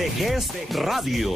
Vejez Radio.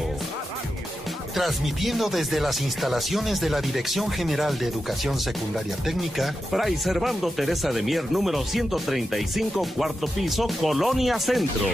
Transmitiendo desde las instalaciones de la Dirección General de Educación Secundaria Técnica, Fray Servando Teresa de Mier, número 135, cuarto piso, Colonia Centro.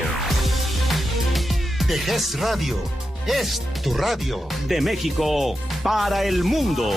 Vejez Radio. Es tu radio. De México para el mundo.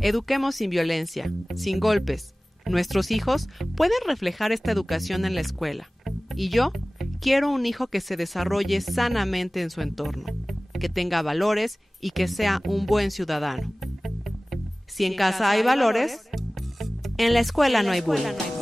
Eduquemos sin violencia, sin golpes. Nuestros hijos pueden reflejar esta educación en la escuela. Y yo quiero un hijo que se desarrolle sanamente en su entorno, que tenga valores y que sea un buen ciudadano. Si en casa hay valores, en la escuela no hay bullying.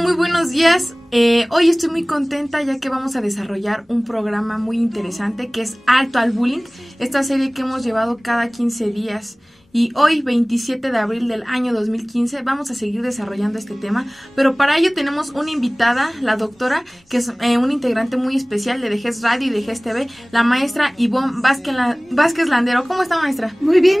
Días. Eh, hoy estoy muy contenta ya que vamos a desarrollar un programa muy interesante que es Alto al Bullying, esta serie que hemos llevado cada 15 días. Y hoy, 27 de abril del año 2015, vamos a seguir desarrollando este tema. Pero para ello tenemos una invitada, la doctora, que es eh, un integrante muy especial de DGES Radio y DGES TV, la maestra Ivonne Vázquez, Landero. ¿Cómo está, maestra? Muy bien,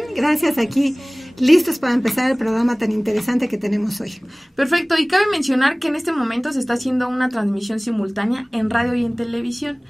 gracias. Aquí listos para empezar el programa tan interesante que tenemos hoy. Perfecto, y cabe mencionar que en este momento se está haciendo una transmisión simultánea en radio y en televisión.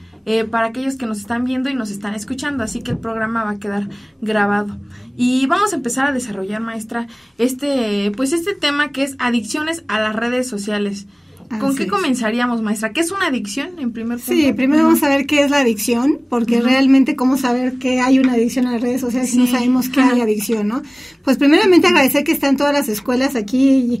Eh, para aquellos que nos están viendo y nos están escuchando, así que el programa va a quedar grabado. Y vamos a empezar a desarrollar, maestra, este, pues este tema que es adicciones a las redes sociales. ¿Con Así qué es. comenzaríamos, maestra? ¿Qué es una adicción en primer punto? Sí, primero vamos a ver qué es la adicción, porque realmente cómo saber que hay una adicción a las redes sociales si no sabemos que hay adicción, ¿no? Pues primeramente agradecer que están todas las escuelas aquí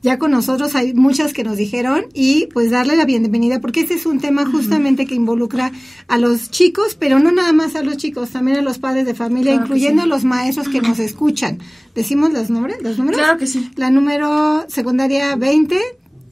ya con nosotros, hay muchas que nos dijeron y pues darle la bienvenida porque este es un tema justamente que involucra a los chicos, pero no nada más a los chicos, también a los padres de familia, Claro incluyendo sí. a los maestros que nos escuchan. ¿Decimos los nombres? ¿Los números? Claro que sí. La número secundaria 20,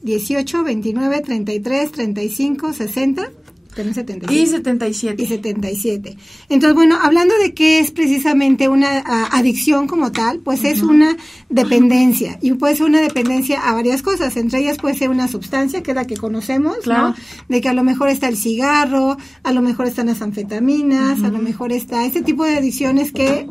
18, 29, 33, 35, 60. Tenés 77. Y 77. Y 77. Entonces, bueno, hablando de qué es precisamente una adicción como tal, pues es una dependencia. Y puede ser una dependencia a varias cosas. Entre ellas puede ser una sustancia, que es la que conocemos, Claro. ¿no? De que a lo mejor está el cigarro, a lo mejor están las anfetaminas, a lo mejor está ese tipo de adicciones que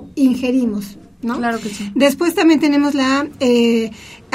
ingerimos, ¿no? Claro que sí. Después también tenemos la, eh,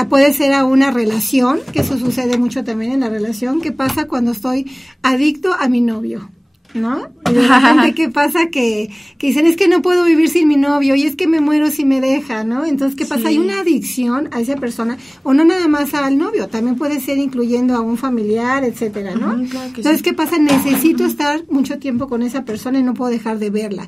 puede ser a una relación, que eso sucede mucho también en la relación, que pasa cuando estoy adicto a mi novio. ¿No? Y de repente, ¿qué pasa? Que, que dicen, es que no puedo vivir sin mi novio y es que me muero si me deja, ¿no? Entonces, ¿qué pasa? Sí. Hay una adicción a esa persona, o no nada más al novio, también puede ser incluyendo a un familiar, etcétera, ¿no? Claro Entonces, sí. ¿qué pasa? Necesito estar mucho tiempo con esa persona y no puedo dejar de verla.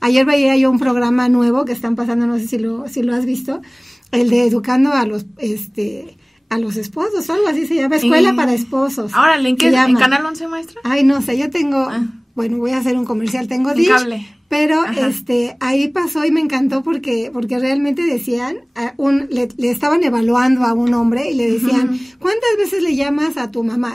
Ayer veía yo un programa nuevo que están pasando, no sé si lo, si lo has visto, el de educando a los, este, a los esposos, o algo así se llama, escuela para esposos. Ahora, ¿en qué? ¿En. Canal 11, maestra? Ay, no sé, yo tengo, Ah. Bueno, voy a hacer un comercial, tengo En Dish, cable. pero Ajá. este, ahí pasó y me encantó porque, porque realmente decían, a un, le, le estaban evaluando a un hombre y le decían, ¿cuántas veces le llamas a tu mamá?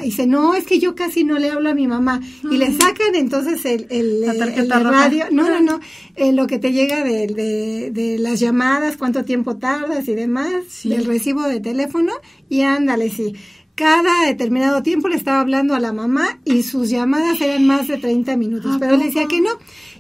Y dice, no, es que yo casi no le hablo a mi mamá. Y le sacan entonces el, el, La el- el radio, no, no, no, eh, lo que te llega de, de, de las llamadas, cuánto tiempo tardas y demás, Sí. del recibo de teléfono, y ándale, sí. Cada determinado tiempo le estaba hablando a la mamá y sus llamadas eran más de 30 minutos, ¿A pero él decía que no.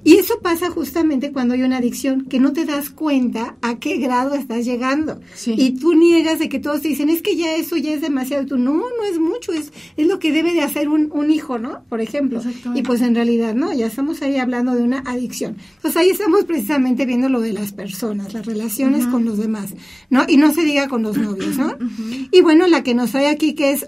Y eso pasa justamente cuando hay una adicción, que no te das cuenta a qué grado estás llegando. Sí. Y tú niegas de que todos te dicen, es que ya eso ya es demasiado. Y tú, no, no es mucho, es, es lo que debe de hacer un, un hijo, ¿no? Por ejemplo. Y pues en realidad, ¿no? Ya estamos ahí hablando de una adicción. Entonces ahí estamos precisamente viendo lo de las personas, las relaciones con los demás, ¿no? Y no se diga con los novios, ¿no? Y bueno, la que nos trae aquí, que es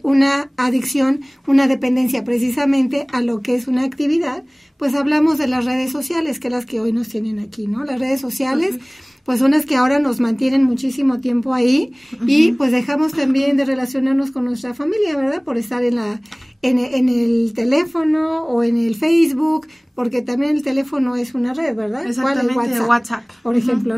una adicción, una dependencia precisamente a lo que es una actividad, pues hablamos de las redes sociales, que es las que hoy nos tienen aquí, ¿no? Las redes sociales pues son las que ahora nos mantienen muchísimo tiempo ahí y pues dejamos también de relacionarnos con nuestra familia, ¿verdad? Por estar en la en, en, el teléfono o en el Facebook, porque también el teléfono es una red, ¿verdad? Exactamente, WhatsApp, WhatsApp. por ejemplo,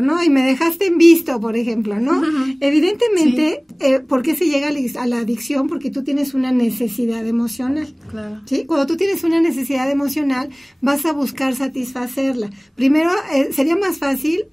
¿no? Y me dejaste en visto, por ejemplo, ¿no? Evidentemente, eh, ¿por qué se llega a la adicción? Porque tú tienes una necesidad emocional. Claro. ¿sí? Cuando tú tienes una necesidad emocional, vas a buscar satisfacerla. Primero, eh, sería más fácil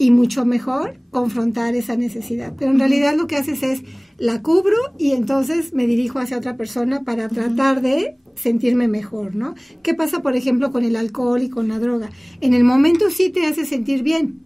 y mucho mejor confrontar esa necesidad. Pero en realidad lo que haces es la cubro y entonces me dirijo hacia otra persona para tratar de sentirme mejor, ¿no? ¿Qué pasa, por ejemplo, con el alcohol y con la droga? En el momento sí te hace sentir bien,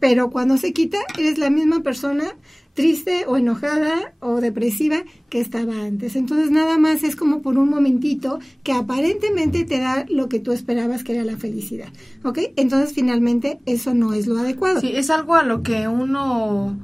pero cuando se quita, eres la misma persona triste o enojada o depresiva que estaba antes. Entonces nada más es como por un momentito que aparentemente te da lo que tú esperabas que era la felicidad. ¿Ok? Entonces finalmente eso no es lo adecuado. Sí, es algo a lo que uno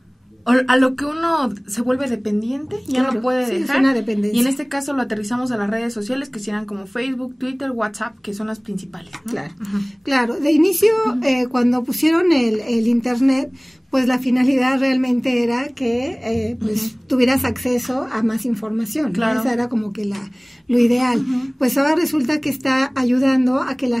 a lo que uno se vuelve dependiente, ya no puede dejar. una dependencia. Y en este caso lo aterrizamos a las redes sociales que serán como Facebook, Twitter, WhatsApp, que son las principales. Claro, claro. De inicio, eh, cuando pusieron el, el Internet, pues la finalidad realmente era que eh, pues tuvieras acceso a más información. Claro. Esa era como que la lo ideal. Pues ahora resulta que está ayudando a que la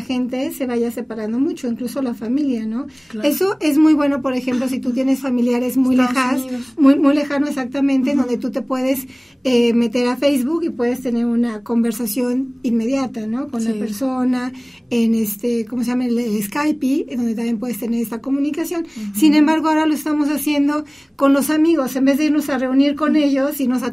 gente se vaya separando mucho, incluso la familia, ¿no? Eso es muy bueno, por ejemplo, si tú tienes familiares muy lejanos, muy muy lejano exactamente, donde tú te puedes eh, meter a Facebook y puedes tener una conversación inmediata, ¿no? Con la persona en este, ¿cómo se llama? El, Skype, donde también puedes tener esta comunicación. Sin embargo, ahora lo estamos haciendo con los amigos, en vez de irnos a reunir con ellos, irnos a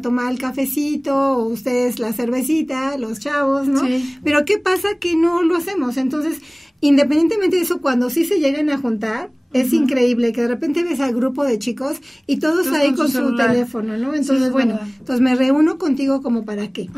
tomar el cafecito o ustedes la cervecita, los chavos, ¿no? Pero ¿qué pasa que no lo hacemos? Entonces, independientemente de eso, cuando sí se llegan a juntar, es increíble que de repente ves al grupo de chicos y todos, ahí con, su, teléfono, ¿no? Entonces, bueno, entonces me reúno contigo como para qué,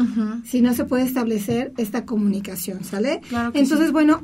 si no se puede establecer esta comunicación, ¿sale? entonces, bueno,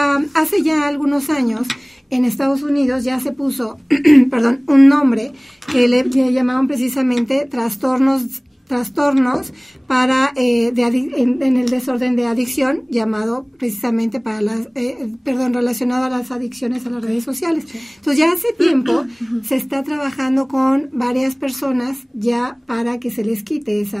hace ya algunos años en Estados Unidos ya se puso, perdón, un nombre que le llamaban precisamente trastornos trastornos para eh, en, el desorden de adicción llamado precisamente para las eh, perdón relacionado a las adicciones a las redes sociales. Entonces ya hace tiempo se está trabajando con varias personas ya para que se les quite esa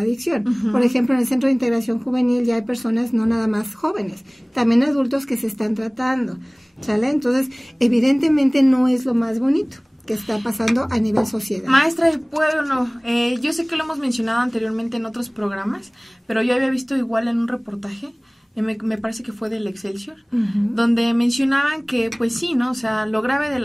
adicción. Por ejemplo en el centro de integración juvenil ya hay personas no nada más jóvenes también adultos que se están tratando sale entonces evidentemente no es lo más bonito que está pasando a nivel sociedad. Maestra, bueno, eh, yo sé que lo hemos mencionado anteriormente en otros programas, pero yo había visto igual en un reportaje, eh, me, parece que fue del Excelsior, donde mencionaban que, pues sí, ¿no? O sea, lo grave del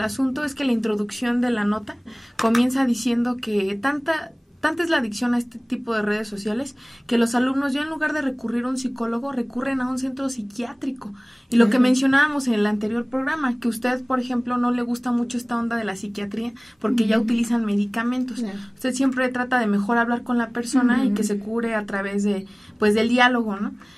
asunto es que la introducción de la nota comienza diciendo que tanta Tanta es la adicción a este tipo de redes sociales que los alumnos ya en lugar de recurrir a un psicólogo recurren a un centro psiquiátrico. Y lo que mencionábamos en el anterior programa, que usted, por ejemplo, no le gusta mucho esta onda de la psiquiatría porque ya utilizan medicamentos. Usted siempre trata de mejor hablar con la persona y que se cure a través de, pues, del diálogo, ¿no?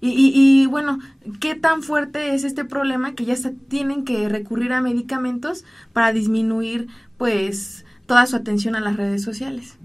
Y, y, y, bueno, ¿qué tan fuerte es este problema que ya se tienen que recurrir a medicamentos para disminuir, pues, toda su atención a las redes sociales?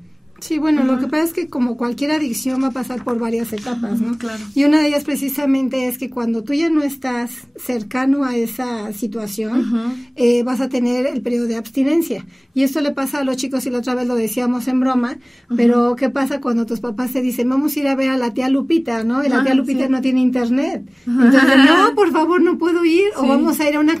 Sí, bueno, lo que pasa es que como cualquier adicción va a pasar por varias etapas, ¿no? Claro. Y una de ellas precisamente es que cuando tú ya no estás cercano a esa situación, eh, vas a tener el periodo de abstinencia. Y esto le pasa a los chicos, y la otra vez lo decíamos en broma, pero ¿qué pasa cuando tus papás te dicen, vamos a ir a ver a la tía Lupita, ¿no? Y la tía Lupita no tiene internet. Entonces, no, por favor, no puedo ir, o vamos a ir a una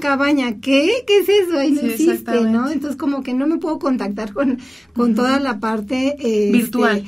cabaña. ¿Qué? ¿Qué es eso? Ahí no existe, ¿no? Entonces, como que no me puedo contactar con, con toda la parte... Este, virtual.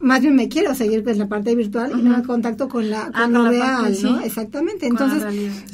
Más bien me quiero seguir pues la parte virtual y no me contacto con la ah, con lo real, ¿no? Exactamente. Entonces,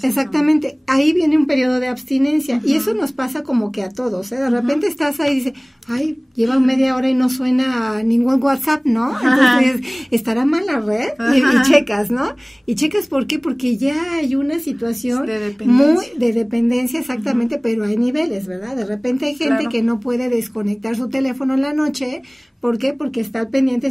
exactamente, ahí viene un periodo de abstinencia y eso nos pasa como que a todos, ¿eh? De repente estás ahí y dices, ay, lleva media hora y no suena ningún WhatsApp, ¿no? Entonces, estará mal la red y, checas, ¿no? Y checas por qué, porque ya hay una situación muy de dependencia, exactamente, pero hay niveles, ¿verdad? De repente hay gente que no puede desconectar su teléfono en la noche ¿Por qué? Porque está al pendiente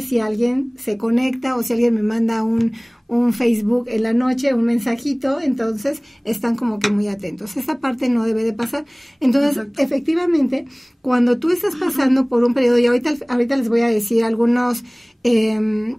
si alguien se conecta o si alguien me manda un, un Facebook en la noche, un mensajito, entonces están como que muy atentos. Esa parte no debe de pasar. Entonces, efectivamente, cuando tú estás pasando por un periodo, y ahorita, ahorita les voy a decir algunos, em,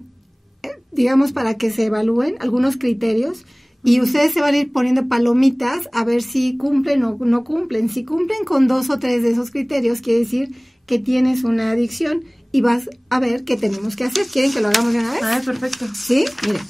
digamos, para que se evalúen, algunos criterios y ustedes se van a ir poniendo palomitas a ver si cumplen o no cumplen. Si cumplen con dos o tres de esos criterios, quiere decir que tienes una adicción y vas a ver qué tenemos que hacer. ¿Quieren que lo hagamos de una vez? Ah, perfecto. Sí, mira.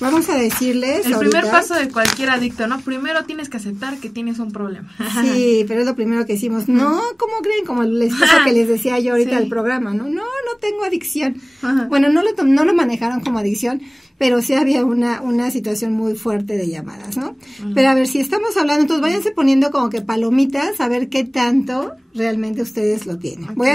Vamos a decirles. El ahorita- primer paso de cualquier adicto, ¿no? Primero tienes que aceptar que tienes un problema. Sí, pero es lo primero que hicimos. No, ¿cómo creen? Como les, que les decía yo ahorita Sí. al programa, ¿no? No, no tengo adicción. Ajá. Bueno, no lo, no lo manejaron como adicción, pero sí había una, una situación muy fuerte de llamadas, ¿no? Pero a ver, si estamos hablando, entonces váyanse poniendo como que palomitas a ver qué tanto realmente ustedes lo tienen. Voy a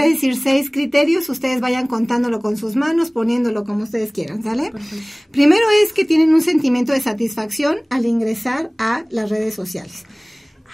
decir seis criterios, ustedes vayan contándolo con sus manos, poniéndolo como ustedes quieran, ¿sale? Primero es que tienen un sentimiento de satisfacción al ingresar a las redes sociales.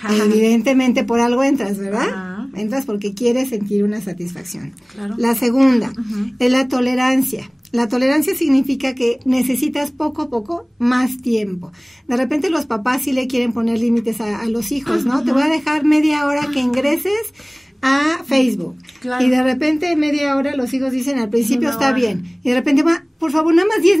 Evidentemente por algo entras, ¿verdad? Ajá. Entras porque quieres sentir una satisfacción. Claro. La segunda es la tolerancia. La tolerancia significa que necesitas poco a poco más tiempo. De repente los papás sí le quieren poner límites a, a los hijos, ¿no? Te voy a dejar media hora que ingreses a Facebook. Claro. Y de repente media hora los hijos dicen al principio Una está hora. bien. Y de repente va, por favor, nada más 10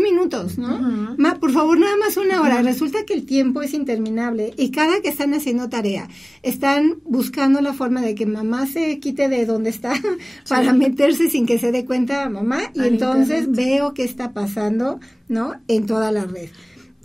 minutos, ¿no? Ma, por favor, nada más una hora. Resulta que el tiempo es interminable y cada que están haciendo tarea, están buscando la forma de que mamá se quite de donde está para meterse sin que se dé cuenta mamá y Al entonces internet. veo qué está pasando, ¿no? En toda la red.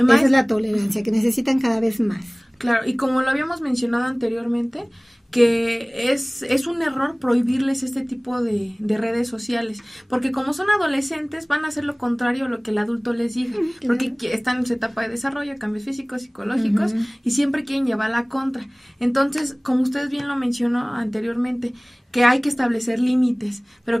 Más- Esa es la tolerancia, que necesitan cada vez más. Claro, y como lo habíamos mencionado anteriormente, que es, es un error prohibirles este tipo de, de redes sociales, porque como son adolescentes van a hacer lo contrario a lo que el adulto les diga, porque están en su etapa de desarrollo, cambios físicos, psicológicos, y siempre quieren llevar la contra. Entonces, como ustedes bien lo mencionó anteriormente, que hay que establecer límites, pero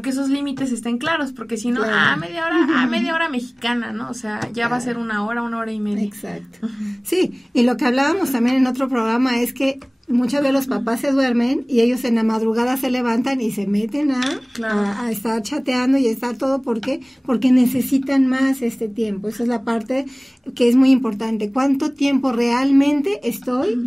que esos límites estén claros, porque si no, Claro. ah, media hora, ah, media hora mexicana, ¿no? O sea, ya va a ser una hora, una hora y media. Exacto. Sí, y lo que hablábamos también en otro programa es que muchas veces los papás se duermen y ellos en la madrugada se levantan y se meten a, Claro. a, a estar chateando y estar todo ¿por qué? porque necesitan más este tiempo. Esa es la parte que es muy importante. ¿Cuánto tiempo realmente estoy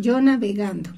yo navegando?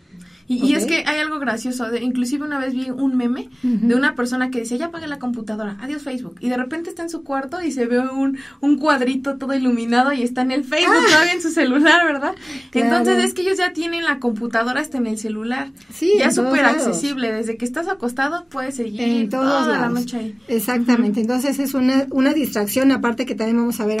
Y, y es que hay algo gracioso, de- inclusive una vez vi un meme de una persona que decía, ya apagué la computadora, adiós Facebook, y de repente está en su cuarto y se ve un, un cuadrito todo iluminado y está en el Facebook todavía en su celular, ¿verdad? Ah. Claro. Entonces es que ellos ya tienen la computadora hasta en el celular, Sí, ya súper accesible, desde que estás acostado puedes seguir En todos toda la noche ahí. Exactamente, entonces es una, una distracción, aparte que también vamos a ver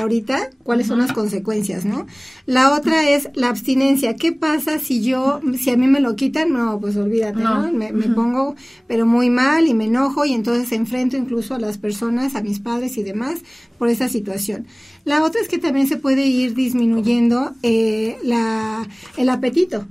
ahorita cuáles son las consecuencias, ¿no? La otra es la abstinencia. ¿Qué pasa si yo, si a mí me lo No, pues olvídate, ¿no? No. Me, pongo, pero muy mal y me enojo y entonces enfrento incluso a las personas, a mis padres y demás por esa situación. La otra es que también se puede ir disminuyendo eh, la, el apetito.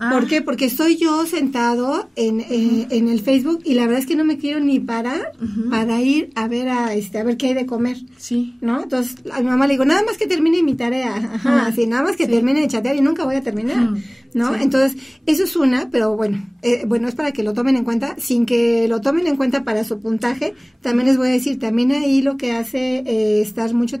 Ah. ¿Por qué? Porque estoy yo sentado en, eh, en el Facebook y la verdad es que no me quiero ni parar para ir a ver a este a ver qué hay de comer. Sí. ¿No? Entonces a mi mamá le digo, nada más que termine mi tarea, ajá, Ajá. así, nada más que Sí. termine de chatear y nunca voy a terminar. ¿no? Sí. Entonces, eso es una, pero bueno, eh, bueno, es para que lo tomen en cuenta, sin que lo tomen en cuenta para su puntaje, también les voy a decir, también ahí lo que hace eh, estar mucho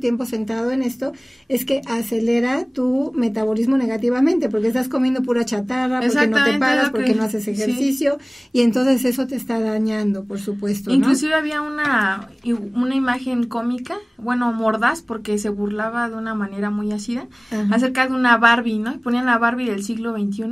tiempo sentado en esto, es que acelera tu metabolismo negativamente, porque estás comiendo pura chatarra, porque no te paras, porque no haces sí. ejercicio, y entonces eso te está dañando, por supuesto, ¿no? Inclusive había una, una imagen cómica, bueno, mordaz, porque se burlaba de una manera muy ácida, Ajá. acerca de una Barbie, ¿no? Ponían la Barbie del siglo XXI,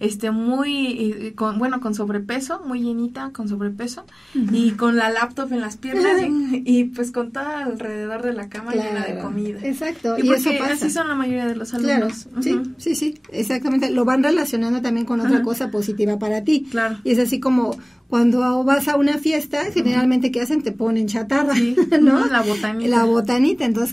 este, muy, eh, con, bueno, con sobrepeso, muy llenita, con sobrepeso, y con la laptop en las piernas, y, y, pues con todo alrededor de la cama llena de Claro, comida. Exacto, Y, y, eso pasa. así son la mayoría de los Claro, alumnos. sí, sí, sí, exactamente. Lo van relacionando también con otra cosa positiva para ti. Claro. Y es así como cuando vas a una fiesta, generalmente ¿qué hacen? Te ponen chatarra, Sí, ¿no? la botanita. La botanita, entonces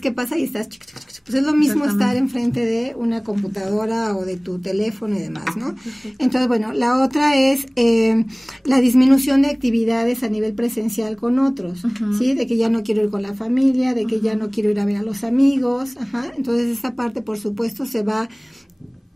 ¿qué pasa? Y estás, chic, chic, chic, pues es lo mismo estar enfrente de una computadora o de tu teléfono y demás, ¿no? Entonces, bueno, la otra es eh, la disminución de actividades a nivel presencial con otros. ¿sí? De que ya no quiero ir con la familia, de que ya no quiero ir a ver a los amigos, ajá. Entonces, esa parte, por supuesto, se va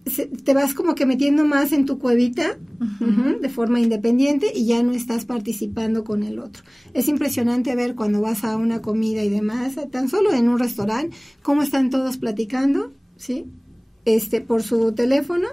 se- te vas como que metiendo más en tu cuevita de forma independiente y ya no estás participando con el otro. Es impresionante ver cuando vas a una comida y demás, tan solo en un restaurante, cómo están todos platicando, ¿sí? Este, por su teléfono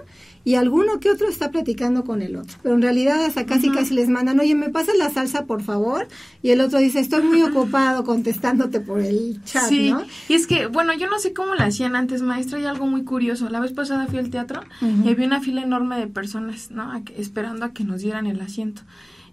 y alguno que otro está platicando con el otro. Pero en realidad hasta casi casi les mandan, oye, ¿me pasas la salsa, por favor? Y el otro dice, estoy muy ocupado contestándote por el chat, Sí, ¿no? y es que, bueno, yo no sé cómo la hacían antes, maestra, y algo muy curioso. La vez pasada fui al teatro y había una fila enorme de personas, ¿no? A que- esperando a que nos dieran el asiento.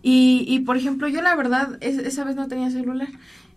Y, y por ejemplo, yo la verdad, es- esa vez no tenía celular.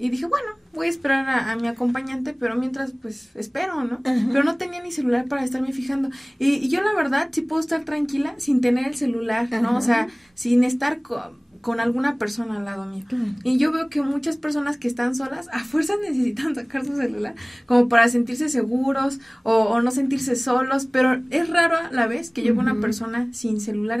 Y dije, bueno, voy a esperar a, a mi acompañante, pero mientras, pues, espero, ¿no? Pero no tenía ni celular para estarme fijando. Y, y yo la verdad, sí puedo estar tranquila sin tener el celular, ¿no? Ajá. O sea, sin estar co- con alguna persona al lado mío. Y yo veo que muchas personas que están solas a fuerza necesitan sacar su celular como para sentirse seguros o, o no sentirse solos, pero es raro a la vez que veo una persona sin celular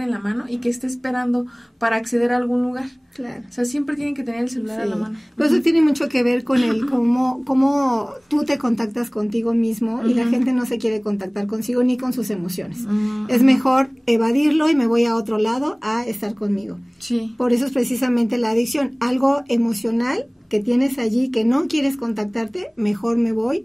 en la mano y que esté esperando para acceder a algún lugar. Claro. O sea, siempre tienen que tener el celular a la Sí. mano. Pero eso tiene mucho que ver con el cómo, cómo tú te contactas contigo mismo y la gente no se quiere contactar consigo ni con sus emociones. Mm, Es mejor evadirlo y me voy a otro lado a estar conmigo. Sí. Por eso es precisamente la adicción. Algo emocional que tienes allí que no quieres contactarte, mejor me voy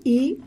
y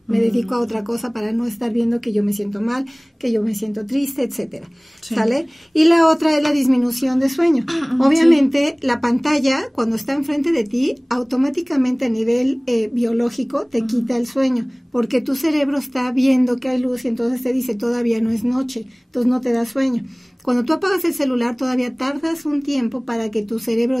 me dedico a otra cosa para no estar viendo que yo me siento mal, que yo me siento triste, etcétera. Sí. ¿Sale? Y la otra es la disminución de sueño. Obviamente, la pantalla, cuando está enfrente de ti, automáticamente a nivel eh, biológico te quita el sueño, porque tu cerebro está viendo que hay luz y entonces te dice todavía no es noche, entonces no te da sueño. Cuando tú apagas el celular, todavía tardas un tiempo para que tu cerebro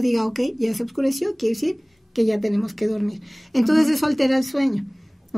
diga, ok, ya se oscureció, quiere decir que ya tenemos que dormir. Entonces eso altera el sueño.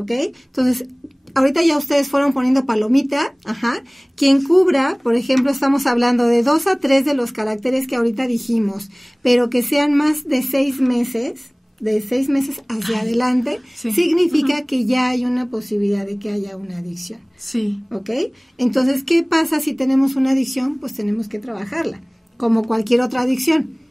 ¿Ok? Entonces, ahorita ya ustedes fueron poniendo palomita, ajá. Quien cubra, por ejemplo, estamos hablando de dos a tres de los caracteres que ahorita dijimos, pero que sean más de seis meses, de seis meses hacia adelante, sí. significa que ya hay una posibilidad de que haya una adicción, Sí. ¿ok? Entonces, ¿qué pasa si tenemos una adicción? Pues tenemos que trabajarla, como cualquier otra adicción,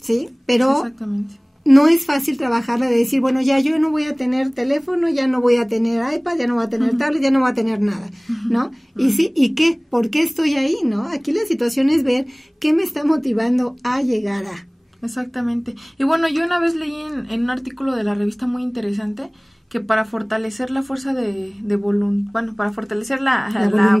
¿sí? Pero Exactamente. No es fácil trabajarla de decir, bueno, ya yo no voy a tener teléfono, ya no voy a tener iPad, ya no voy a tener tablet, ya no voy a tener nada, ¿no? Y sí, ¿y qué? ¿Por qué estoy ahí, no? Aquí la situación es ver qué me está motivando a llegar a. Exactamente. Y bueno, yo una vez leí en, en un artículo de la revista muy interesante que para fortalecer la fuerza de, de voluntad, bueno, para fortalecer la, La la voluntad.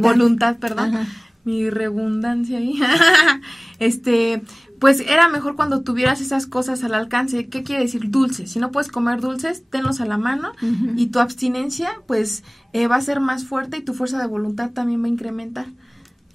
voluntad. perdón, Ajá. mi redundancia ahí, este, pues era mejor cuando tuvieras esas cosas al alcance. ¿Qué quiere decir dulces? Si no puedes comer dulces, tenlos a la mano y tu abstinencia, pues, eh, va a ser más fuerte y tu fuerza de voluntad también va a incrementar.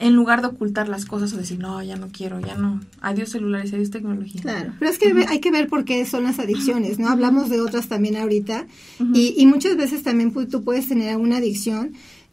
En lugar de ocultar las cosas o decir, no, ya no quiero, ya no. Adiós celulares, adiós tecnología. Claro, pero es que hay que ver por qué son las adicciones, ¿no? Hablamos de otras también ahorita y, y muchas veces también tú puedes tener una adicción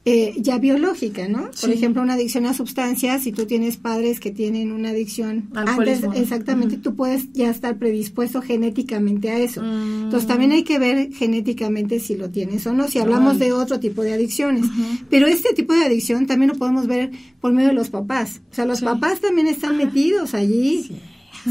eh, ya biológica, ¿no? Por ejemplo, una adicción a sustancias, si tú tienes padres que tienen una adicción antes, Alcoholismo. exactamente, Ujú. tú puedes ya estar predispuesto genéticamente a eso. Mm. Entonces también hay que ver genéticamente si lo tienes o no, si hablamos Ay. de otro tipo de adicciones. Pero este tipo de adicción también lo podemos ver por medio de los papás. O sea, los Sí. papás también están metidos allí. Sí.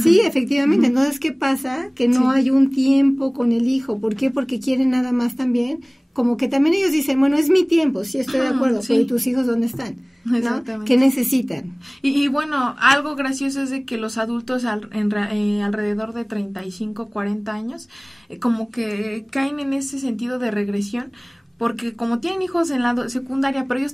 Sí, efectivamente. Entonces, ¿qué pasa? Que no Sí. hay un tiempo con el hijo. ¿Por qué? Porque quieren nada más también. Como que también ellos dicen, bueno, es mi tiempo, sí estoy de acuerdo, sí. pero ¿y tus hijos dónde están? ¿No? ¿Qué necesitan? Y, y bueno, algo gracioso es de que los adultos al- en eh, alrededor de 35, 40 años, eh, como que caen en ese sentido de regresión, porque como tienen hijos en la secundaria, pero ellos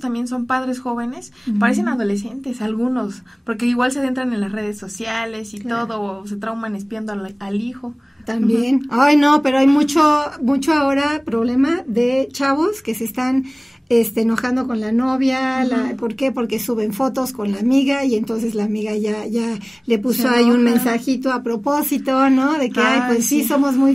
también son padres jóvenes, parecen adolescentes algunos, porque igual se adentran en las redes sociales y Claro. todo, o se trauman espiando al, al hijo. También. Ay, no, pero hay mucho, mucho ahora problema de chavos que se están este, enojando con la novia. la, ¿Por qué? Porque suben fotos con la amiga y entonces la amiga ya, ya le puso ahí un mensajito a propósito, ¿no? De que, ay, Ay, pues sí. sí. somos muy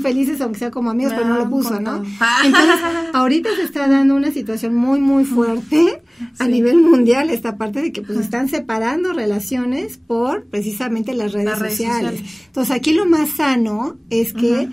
felices, aunque sea como amigos, pero no lo puso, ¿no? todo. Entonces, ahorita se está dando una situación muy, muy fuerte a nivel mundial, esta parte de que pues están separando relaciones por precisamente las redes, Las redes sociales. sociales. Entonces, aquí lo más sano es que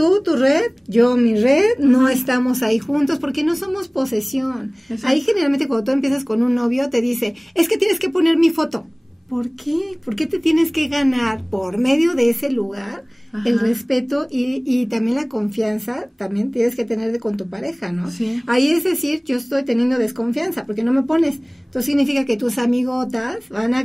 tú, tu red, yo, mi red, no estamos ahí juntos porque no somos posesión. Exacto. Ahí generalmente cuando tú empiezas con un novio te dice, es que tienes que poner mi foto. ¿Por qué? ¿Por qué te tienes que ganar por medio de ese lugar el respeto y, y también la confianza? También tienes que tener de- con tu pareja, ¿no? Sí. Ahí es decir, yo estoy teniendo desconfianza porque no me pones. Entonces significa que tus amigotas van a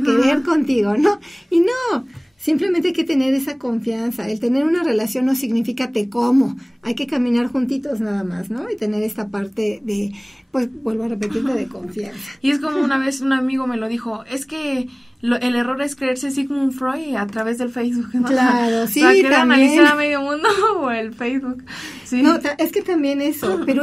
querer contigo, ¿no? Y no, Simplemente hay que tener esa confianza. El tener una relación no significa te como. Hay que caminar juntitos nada más, ¿no? Y tener esta parte de, pues vuelvo a repetirte, de confianza. Y es como una vez un amigo me lo dijo, es que el error es creerse Sigmund Freud a través del Facebook. ¿no? Claro, sí, también. analizar a medio mundo o el Facebook. Sí. No, es que también eso, pero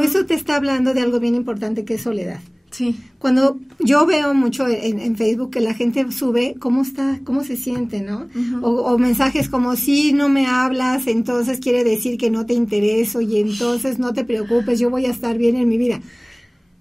eso te está hablando de algo bien importante que es soledad. Sí. Cuando yo veo mucho en, en Facebook que la gente sube cómo está, cómo se siente, ¿no? O, o mensajes como si no me hablas, entonces quiere decir que no te intereso y entonces no te preocupes, yo voy a estar bien en mi vida.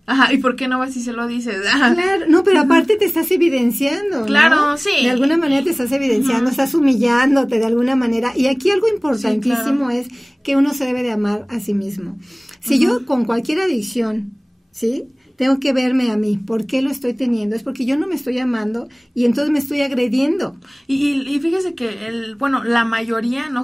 Ajá, ¿y por qué no vas y se lo dices? Ajá. Claro, no, pero aparte te estás evidenciando. ¿no? Claro, sí. De alguna manera te estás evidenciando, estás humillándote de alguna manera. Y aquí algo importantísimo claro. es que uno se debe de amar a sí mismo. Si yo con cualquier adicción, ¿sí? Tengo que verme a mí. ¿Por qué lo estoy teniendo? Es porque yo no me estoy amando y entonces me estoy agrediendo. Y, y, y fíjese que, el, bueno, la mayoría, no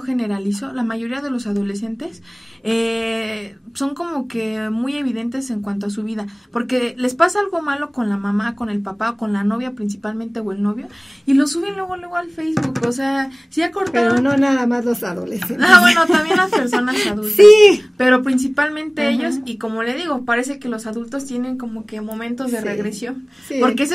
generalizo, la mayoría de los adolescentes eh, son como que muy evidentes en cuanto a su vida, porque les pasa algo malo con la mamá, con el papá, con la novia principalmente o el novio, y lo suben luego luego al Facebook, o sea, si ya cortaron... Pero no nada más los adolescentes. Ah, bueno, también las personas adultas. Sí. Pero principalmente Ajá. ellos, y como le digo, parece que los adultos tienen como que momentos de Sí. regresión. Sí. Porque eso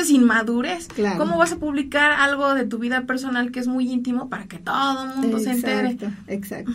es inmadurez. Claro. ¿Cómo vas a publicar algo de tu vida personal que es muy íntimo para que todo el mundo se entere? Exacto, exacto.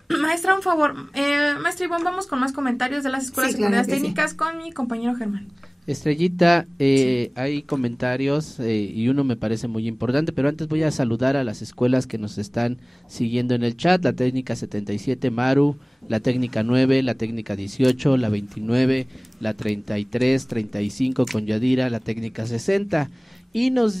Maestra, un favor. Eh, maestra Ivonne, vamos con más comentarios de las escuelas Sí, claro secundarias que sí. técnicas con mi compañero Germán. Estrellita, eh, hay comentarios eh, y uno me parece muy importante, pero antes voy a saludar a las escuelas que nos están siguiendo en el chat, la técnica 77 Maru, la técnica 9, la técnica 18, la 29, la 33, 35 con Yadira, la técnica 60 y nos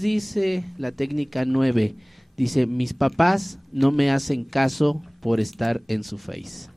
dice la técnica 9, dice, mis papás no me hacen caso por estar en su face.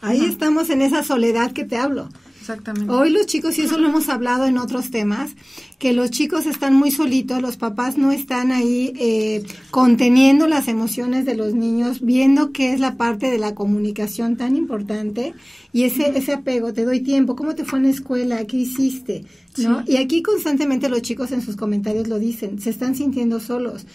Ahí estamos en esa soledad que te hablo. Exactamente. Hoy los chicos, y eso lo hemos hablado en otros temas, que los chicos están muy solitos, los papás no están ahí eh, conteniendo las emociones de los niños, viendo qué es la parte de la comunicación tan importante y ese, ese apego, te doy tiempo, ¿cómo te fue en la escuela? ¿Qué hiciste? ¿No? Y aquí constantemente los chicos en sus comentarios lo dicen, se están sintiendo solos,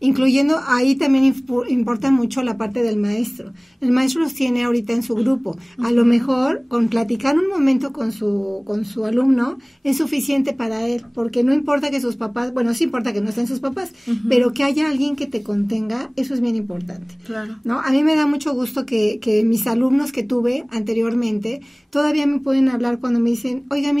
incluyendo ahí también importa mucho la parte del maestro. El maestro los tiene ahorita en su grupo. A lo mejor con platicar un momento con su con su alumno es suficiente para él, porque no importa que sus papás, bueno, sí importa que no estén sus papás, pero que haya alguien que te contenga, eso es bien importante. Claro. ¿no? A mí me da mucho gusto que, que mis alumnos que tuve anteriormente todavía me pueden hablar cuando me dicen, oiga, me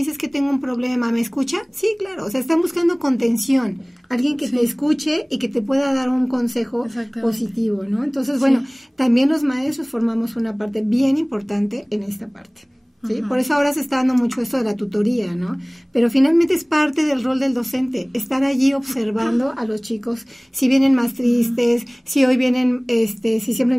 dices que tengo un problema, ¿me escucha? Sí, claro, o sea, están buscando contención, alguien que Sí. te escuche y que te pueda dar un consejo positivo, ¿no? Entonces, Sí. bueno, también los maestros formamos una parte bien importante en esta parte. ¿Sí? Por eso ahora se está dando mucho esto de la tutoría, ¿no? Pero finalmente es parte del rol del docente, estar allí observando a los chicos, si vienen más tristes, si hoy vienen, este, si siempre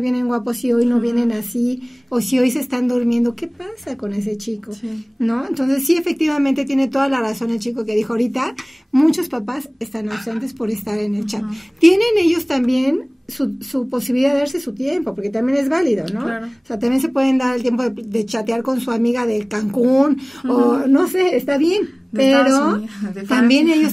vienen guapos, si hoy no vienen así, o si hoy se están durmiendo, ¿qué pasa con ese chico? Sí. ¿No? Entonces sí, efectivamente tiene toda la razón el chico que dijo ahorita, muchos papás están ausentes por estar en el chat. Tienen ellos también su, su posibilidad de darse su tiempo, porque también es válido, ¿no? Claro. O sea, también se pueden dar el tiempo de, de chatear con su amiga de Cancún, o no sé, está bien. Pero Unidos, también ellos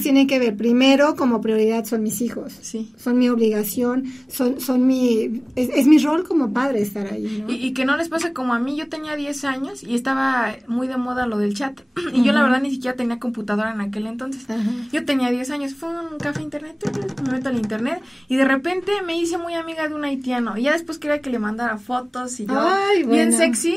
tienen que ver, primero como prioridad son mis hijos. Sí. Son mi obligación, son, son mi, es, es mi rol como padre estar ahí, ¿no? Y, y que no les pase como a mí, yo tenía 10 años y estaba muy de moda lo del chat. Y yo la verdad ni siquiera tenía computadora en aquel entonces. Yo tenía 10 años, fue un café internet, me meto al internet y de repente me hice muy amiga de un haitiano. Y ya después quería que le mandara fotos y yo, Ay, bien bueno. sexy,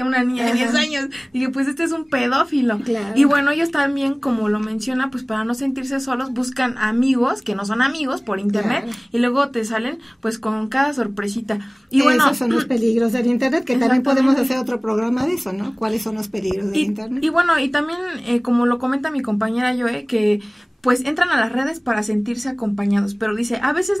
una niña de Ajá. 10 años. Dije, pues este es un pedófilo. Claro. Y bueno, ellos también, como lo menciona, pues para no sentirse solos, buscan amigos que no son amigos por internet Claro. y luego te salen pues con cada sorpresita. Y bueno, Esos son los peligros del Internet, que también podemos hacer otro programa de eso, ¿no? ¿Cuáles son los peligros del Y, Internet? y bueno, y también, eh, como lo comenta mi compañera Joe, que pues entran a las redes para sentirse acompañados, pero dice, a veces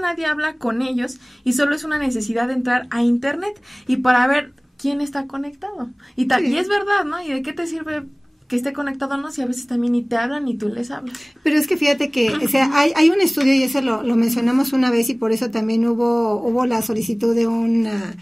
nadie habla con ellos y solo es una necesidad de entrar a internet y para ver quién está conectado. Y, tal Sí. y es verdad, ¿no? ¿Y de qué te sirve que esté conectado no si a veces también ni te hablan ni tú les hablas? Pero es que fíjate que, o sea, hay, hay un estudio y eso lo, lo mencionamos una vez y por eso también hubo, hubo la solicitud de una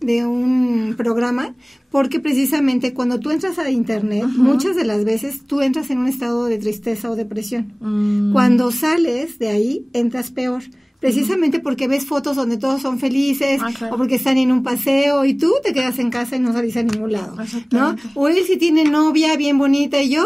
de un programa, porque precisamente cuando tú entras a internet, muchas de las veces tú entras en un estado de tristeza o depresión. Mm, Cuando sales de ahí, entras peor. Precisamente porque ves fotos donde todos son felices Ah, claro. o porque están en un paseo y tú te quedas en casa y no salís a ningún lado, ¿no? O él si tiene novia bien bonita y yo,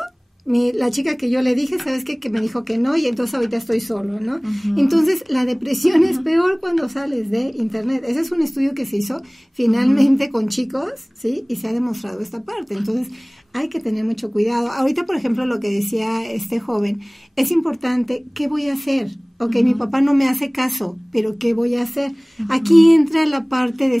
mi, la chica que yo le dije, ¿sabes qué? Que me dijo que no y entonces ahorita estoy solo, ¿no? Entonces la depresión es peor cuando sales de internet. Ese es un estudio que se hizo finalmente con chicos, ¿sí? Y se ha demostrado esta parte. Entonces hay que tener mucho cuidado. Ahorita, por ejemplo, lo que decía este joven, es importante, ¿qué voy a hacer? Ok, mi papá no me hace caso, pero ¿qué voy a hacer? Aquí entra la parte de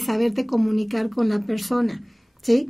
saberte comunicar con la persona, ¿sí?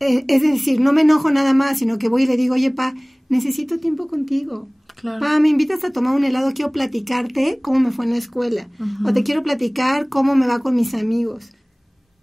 Eh, es decir, no me enojo nada más, sino que voy y le digo, oye, pa, necesito tiempo contigo. Claro. Pa, me invitas a tomar un helado, quiero platicarte cómo me fue en la escuela. O te quiero platicar cómo me va con mis amigos.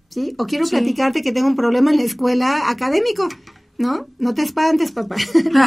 ¿Sí? O quiero Sí. platicarte que tengo un problema en la escuela académico. ¿No? No te espantes, papá.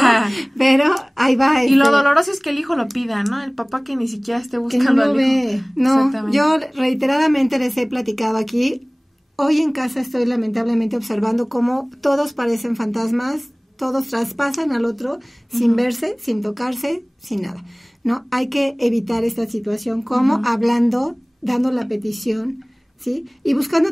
Pero ahí va. Y lo este, doloroso es que el hijo lo pida, ¿no? El papá que ni siquiera esté que buscando no lo al ve. hijo. No, yo reiteradamente les he platicado aquí. Hoy en casa estoy lamentablemente observando cómo todos parecen fantasmas, todos traspasan al otro sin verse, sin tocarse, sin nada. No, hay que evitar esta situación como hablando, dando la petición, ¿sí? Y buscando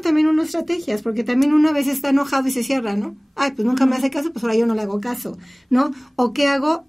también unas estrategias, porque también uno a veces está enojado y se cierra, ¿no? Ay, pues nunca me hace caso, pues ahora yo no le hago caso, ¿no? O qué hago,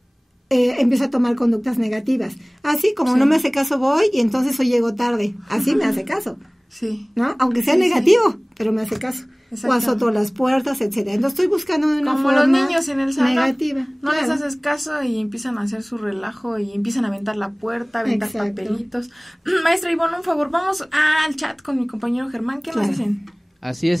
eh, empiezo a tomar conductas negativas. Así como Sí. no me hace caso voy y entonces hoy llego tarde. Así me hace caso, Sí. ¿no? Aunque sea Sí, sí. negativo, pero me hace caso. O azoto las puertas, etcétera. Entonces estoy buscando de una Como forma los niños en el salón. negativa. No les haces caso y empiezan a hacer su relajo y empiezan a aventar la puerta, aventar Exacto. papelitos. Maestra Ivonne, un favor, vamos al chat con mi compañero Germán. ¿Qué Claro. nos dicen? Así es,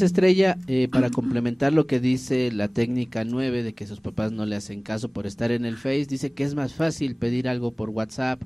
Estrella, eh, para complementar lo que dice la técnica 9 de que sus papás no le hacen caso por estar en el Face, dice que es más fácil pedir algo por WhatsApp.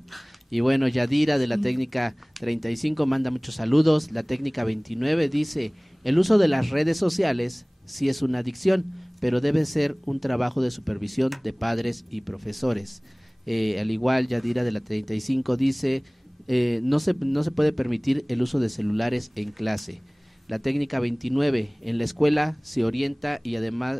Y bueno, Yadira de la técnica 35 manda muchos saludos. La técnica 29 dice, el uso de las redes sociales sí es una adicción, pero debe ser un trabajo de supervisión de padres y profesores. Eh, al igual, Yadira de la 35 dice, eh, no, se, no se puede permitir el uso de celulares en clase. La técnica 29 en la escuela se orienta y además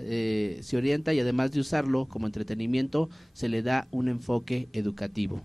eh, se orienta y además de usarlo como entretenimiento se le da un enfoque educativo.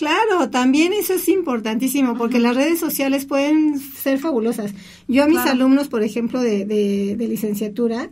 Claro, también eso es importantísimo porque las redes sociales pueden ser fabulosas. Yo a mis Claro. alumnos, por ejemplo, de, de, de licenciatura,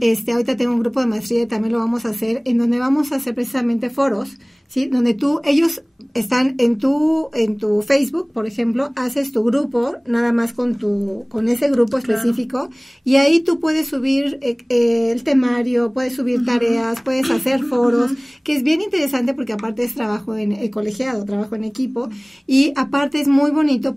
este, ahorita tengo un grupo de maestría y también lo vamos a hacer, en donde vamos a hacer precisamente foros, ¿sí? Donde tú, ellos están en tu, en tu Facebook, por ejemplo, haces tu grupo, nada más con tu, con ese grupo Claro. específico, y ahí tú puedes subir eh, eh, el temario, puedes subir tareas, puedes hacer foros, que es bien interesante porque aparte es trabajo en eh, colegiado, trabajo en equipo, y aparte es muy bonito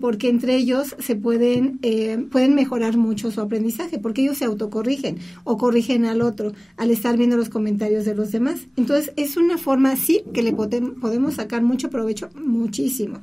porque entre ellos se pueden, eh, pueden mejorar mucho su aprendizaje, porque ellos se autocorrigen o corrigen al otro al estar viendo los comentarios de los demás. Entonces es una forma, sí, que le podem- podemos sacar mucho provecho, muchísimo.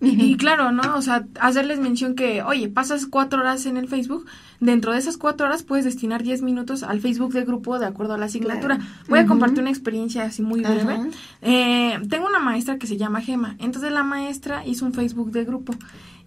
Y, y claro, ¿no? O sea, hacerles mención que, oye, pasas cuatro horas en el Facebook, dentro de esas cuatro horas puedes destinar diez minutos al Facebook de grupo de acuerdo a la asignatura. Claro. Voy a compartir una experiencia así muy breve. Eh, tengo una maestra que se llama Gema, entonces la maestra hizo un Facebook de grupo.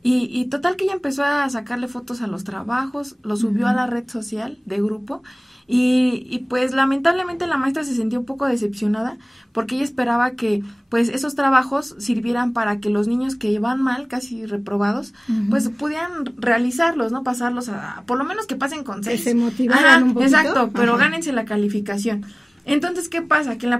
Y, y total que ella empezó a sacarle fotos a los trabajos, lo subió a la red social de grupo y, y pues lamentablemente la maestra se sintió un poco decepcionada porque ella esperaba que pues esos trabajos sirvieran para que los niños que van mal, casi reprobados, pues pudieran realizarlos, ¿no? Pasarlos a, por lo menos que pasen con Que seis. se motivaran Ajá, un poquito. Exacto, pero Ajá. gánense la calificación. Entonces, ¿qué pasa? Que en la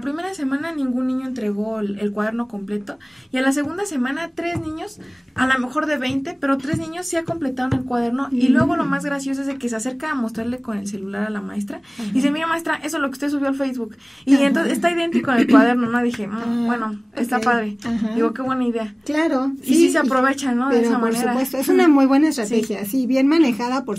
primera semana ningún niño entregó el, el cuaderno completo y en la segunda semana tres niños, a lo mejor de 20, pero tres niños sí ha completaron el cuaderno y Mm. luego lo más gracioso es de que se acerca a mostrarle con el celular a la maestra y dice, mira maestra, eso es lo que usted subió al Facebook. Y Ajá. entonces está idéntico en el cuaderno, ¿no? Dije, "Mm, Ah, bueno, está padre. Ajá. Digo, qué buena idea. Claro. Y sí se aprovechan, ¿no? De esa por manera. supuesto, es una muy buena estrategia, sí. bien manejada, por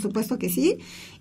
supuesto que sí.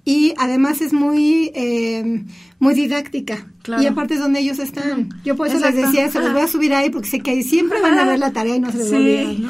Y además es muy, eh, muy didáctica. Claro. Y aparte es donde ellos están. Yo por eso Exacto. les decía, se los voy a subir ahí porque sé que ahí siempre van a ver la tarea y no se les Sí. olvidar, ¿no?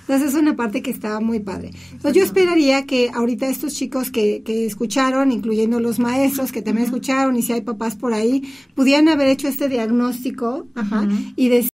Entonces es una parte que está muy padre. Entonces yo esperaría que ahorita estos chicos que, que escucharon, incluyendo los maestros que también escucharon, y si hay papás por ahí, pudieran haber hecho este diagnóstico ajá, y decir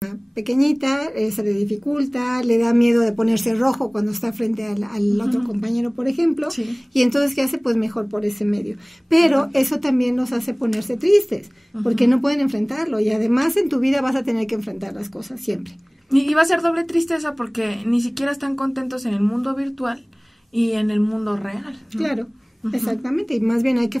pequeñita, eh, se le dificulta, le da miedo de ponerse rojo cuando está frente al, otro compañero, por ejemplo, y entonces ¿qué hace? Pues mejor por ese medio. Pero eso también nos hace ponerse tristes, porque no pueden enfrentarlo y además en tu vida vas a tener que enfrentar las cosas siempre. Y, va a ser doble tristeza porque ni siquiera están contentos en el mundo virtual y en el mundo real. Claro. Exactamente, y más bien hay que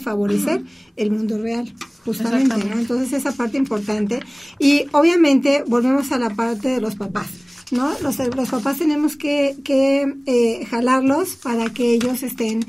favorecer el mundo real, justamente, ¿no? Entonces esa parte importante. Y obviamente volvemos a la parte de los papás, ¿no? Los, los papás tenemos que, que eh, jalarlos para que ellos estén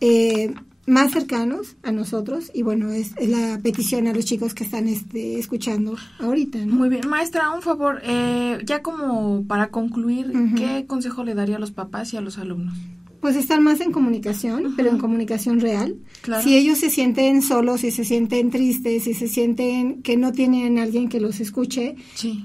eh, más cercanos a nosotros y bueno, es, la petición a los chicos que están este, escuchando ahorita. ¿no? Muy bien, maestra, un favor, eh, ya como para concluir, ¿qué consejo le daría a los papás y a los alumnos? Pues están más en comunicación, pero en comunicación real. Si ellos se sienten solos, si se sienten tristes, si se sienten que no tienen alguien que los escuche,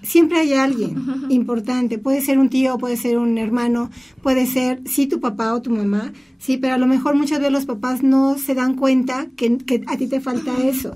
siempre hay alguien importante. Puede ser un tío, puede ser un hermano, puede ser sí tu papá o tu mamá, Sí, pero a lo mejor muchas veces los papás no se dan cuenta que, a ti te falta eso.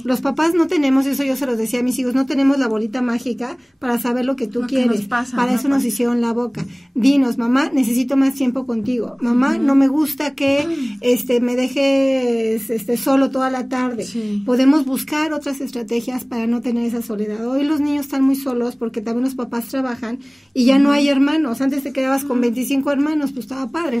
Los papás no tenemos, eso yo se los decía a mis hijos, no tenemos la bolita mágica para saber lo que tú quieres. para eso nos hicieron la boca. Dinos, mamá, necesito más tiempo contigo. Mamá, no me gusta que este me dejes este solo toda la tarde. Podemos buscar otras estrategias para no tener esa soledad. Hoy los niños están muy solos porque también los papás trabajan y ya no hay hermanos. Antes te quedabas con 25 hermanos, pues estaba padre,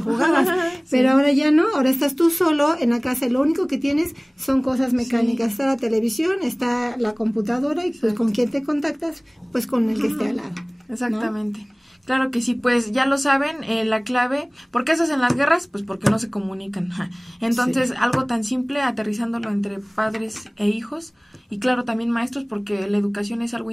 jugabas. Pero ahora ya no, ahora estás tú solo en la casa, lo único que tienes son cosas mecánicas, está la televisión, está la computadora y pues con quién te contactas, pues con el que esté al lado. Exactamente. Claro que sí, pues ya lo saben, eh, la clave, ¿por qué en las guerras? Pues porque no se comunican. Entonces, algo tan simple, aterrizándolo entre padres e hijos, y claro, también maestros, porque la educación es algo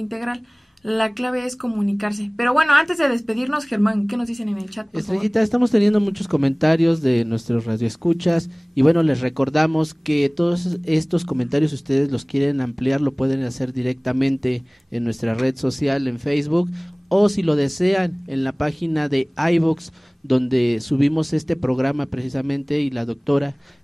integral. La clave es comunicarse. Pero bueno, antes de despedirnos, Germán, ¿qué nos dicen en el chat? Estrellita, estamos teniendo muchos comentarios de nuestros radioescuchas y bueno, les recordamos que todos estos comentarios, si ustedes los quieren ampliar, lo pueden hacer directamente en nuestra red social, en Facebook, o si lo desean, en la página de iVoox, donde subimos este programa precisamente y la doctora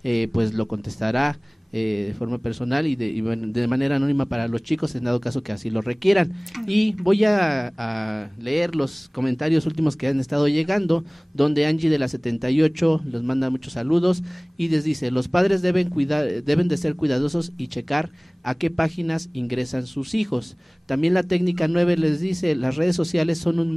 eh, pues lo contestará eh, de forma personal y, de, de, manera anónima para los chicos en dado caso que así lo requieran. Y voy a, leer los comentarios últimos que han estado llegando, donde Angie de la 78 los manda muchos saludos y les dice, los padres deben, cuidar, deben de ser cuidadosos y checar a qué páginas ingresan sus hijos. También la técnica 9 les dice, las redes sociales son un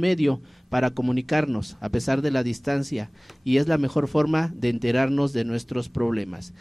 medio para comunicarnos a pesar de la distancia y es la mejor forma de enterarnos de nuestros problemas.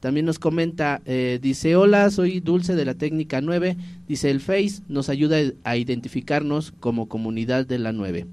También nos comenta, eh, dice, hola, soy Dulce de la Técnica 9. Dice, el Face nos ayuda a identificarnos como comunidad de la 9.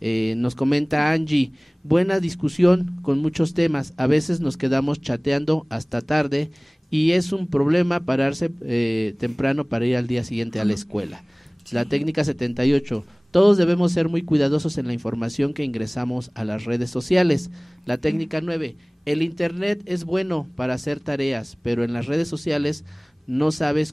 Eh, nos comenta Angie, buena discusión con muchos temas. A veces nos quedamos chateando hasta tarde y es un problema pararse eh, temprano para ir al día siguiente a la escuela. La técnica 78. Todos debemos ser muy cuidadosos en la información que ingresamos a las redes sociales. La técnica 9. El Internet es bueno para hacer tareas, pero en las redes sociales no sabes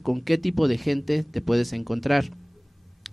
con qué tipo de gente te puedes encontrar.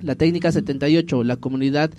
La técnica 78, la comunidad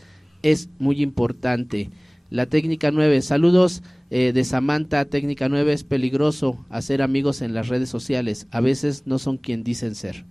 es muy importante. La técnica 9, saludos eh, de Samantha, técnica 9 es peligroso hacer amigos en las redes sociales, a veces no son quien dicen ser.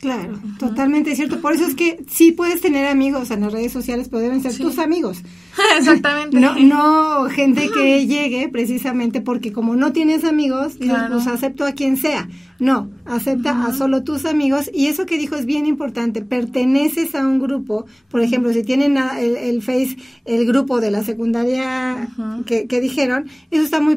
Claro, totalmente cierto. Por eso es que sí puedes tener amigos en las redes sociales, pero deben ser tus amigos. Exactamente. No, no gente que llegue precisamente porque como no tienes amigos, pues acepto a quien sea. No, acepta a solo tus amigos. Y eso que dijo es bien importante, perteneces a un grupo, por ejemplo, si tienen el, el Face, el grupo de la secundaria que, que, dijeron, eso está muy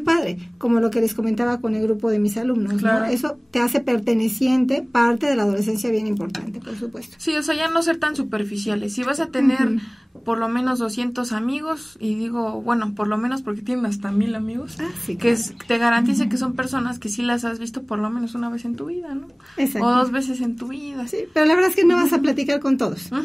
padre, como lo que les comentaba con el grupo de mis alumnos, Eso te hace perteneciente, parte de la adolescencia bien importante, por supuesto. Sí, o sea, ya no ser tan superficiales, si vas a tener por lo menos 200 amigos, y digo, bueno, por lo menos porque tienen hasta mil amigos, ah, que te garantice que son personas que sí las has visto por lo menos una vez en tu vida, ¿no? Exacto. O dos veces en tu vida. Sí, pero la verdad es que no vas a platicar con todos. no.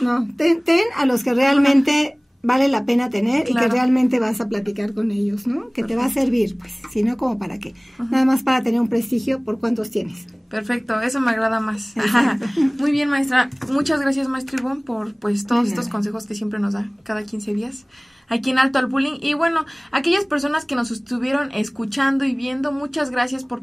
No, ten, a los que realmente vale la pena tener y que realmente vas a platicar con ellos, ¿no? Que te va a servir, pues, si no, como para qué. Nada más para tener un prestigio por cuántos tienes. Perfecto, eso me agrada más. Muy bien, maestra. Muchas gracias, maestro Ivonne, por pues todos estos consejos que siempre nos da cada 15 días. aquí en Alto al Bullying. Y bueno, aquellas personas que nos estuvieron escuchando y viendo, muchas gracias por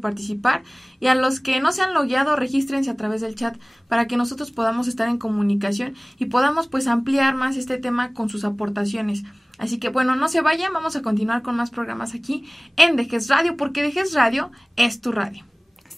participar. Y a los que no se han logueado, regístrense a través del chat para que nosotros podamos estar en comunicación y podamos pues ampliar más este tema con sus aportaciones. Así que bueno, no se vayan, vamos a continuar con más programas aquí en Dejes Radio, porque Dejes Radio es tu radio.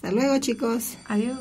Hasta luego, chicos. Adiós.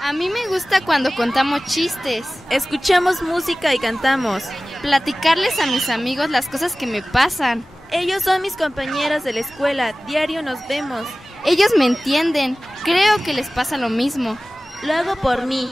A mí me gusta cuando contamos chistes, Escuchamos música y cantamos. platicarles a mis amigos las cosas que me pasan. Ellos son mis compañeros de la escuela. Diario nos vemos. Ellos me entienden, creo que les pasa lo mismo. Lo hago por mí,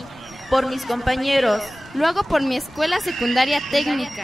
por mis compañeros. Lo hago por mi escuela secundaria técnica.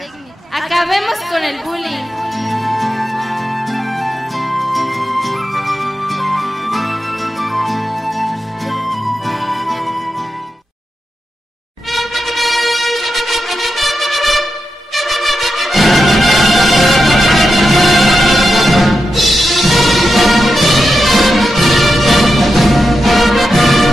Acabemos con el bullying.